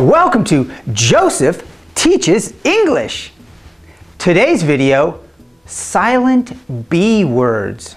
Welcome to Joseph Teaches English. Today's video, silent B words.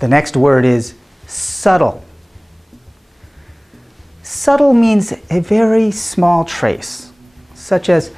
The next word is subtle. Subtle means a very small trace, such as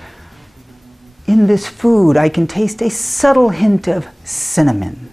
in this food I can taste a subtle hint of cinnamon.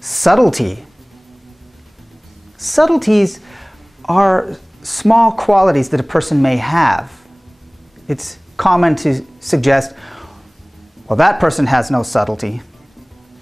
Subtlety. Subtleties are small qualities that a person may have. It's common to suggest, well, that person has no subtlety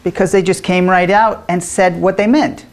because they just came right out and said what they meant.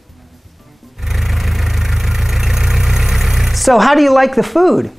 So, how do you like the food?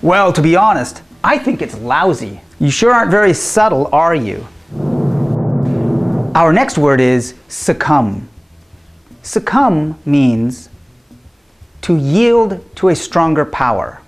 Well, to be honest, I think it's lousy. You sure aren't very subtle, are you? Our next word is succumb. Succumb means to yield to a stronger power,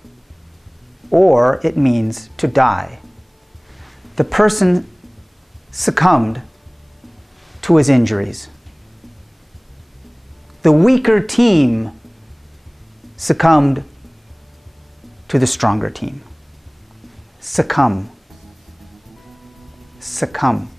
or it means to die. The person succumbed to his injuries. The weaker team succumbed to the stronger team. Succumb. Succumb.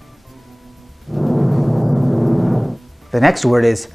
The next word is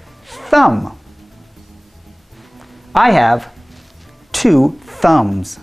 thumb. I have two thumbs.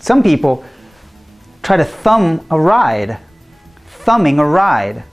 Some people try to thumb a ride. Thumbing a ride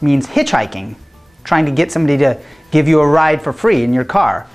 means hitchhiking, trying to get somebody to give you a ride for free in your car.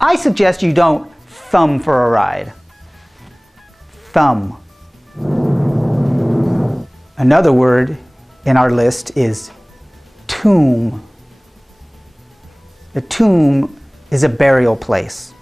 I suggest you don't thumb for a ride. Thumb. Another word in our list is tomb. The tomb is a burial place.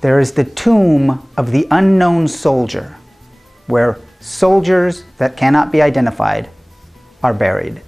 There is the tomb of the unknown soldier, where soldiers that cannot be identified are buried.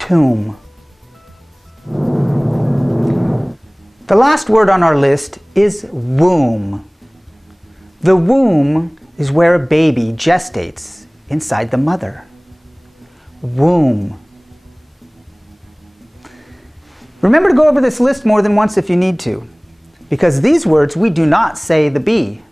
Tomb. The last word on our list is womb. The womb is where a baby gestates inside the mother. Womb. Remember to go over this list more than once if you need to, because these words we do not say the B.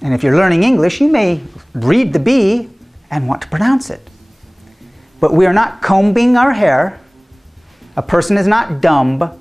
And if you're learning English, you may read the B and want to pronounce it. But we are not combing our hair. A person is not dumb.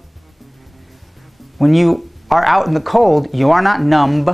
When you are out in the cold, you are not numb.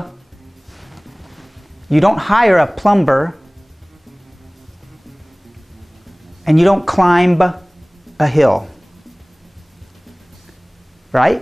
You don't hire a plumber. And you don't climb a hill right?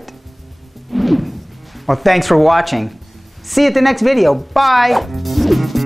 Well, thanks for watching. See you at the next video. Bye!